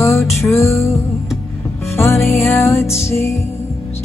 so true. Funny how it seems,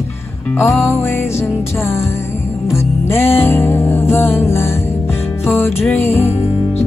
always in time, but never life for dreams.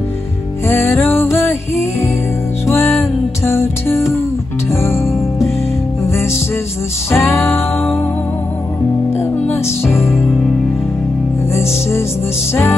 Head over heels went toe to toe. This is the sound of my soul. This is the sound.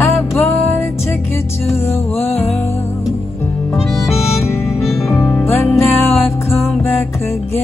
I bought a ticket to the world, Why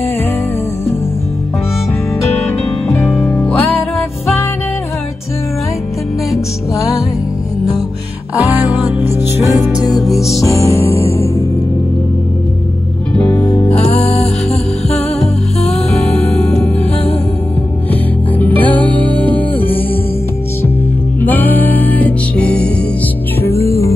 do I find it hard to write the next line? Know, I want the truth to be said.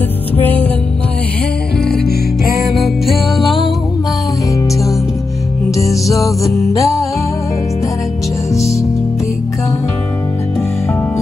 A thrill in my head and a pill on my tongue, dissolve the nerves that had just begun.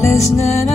Listening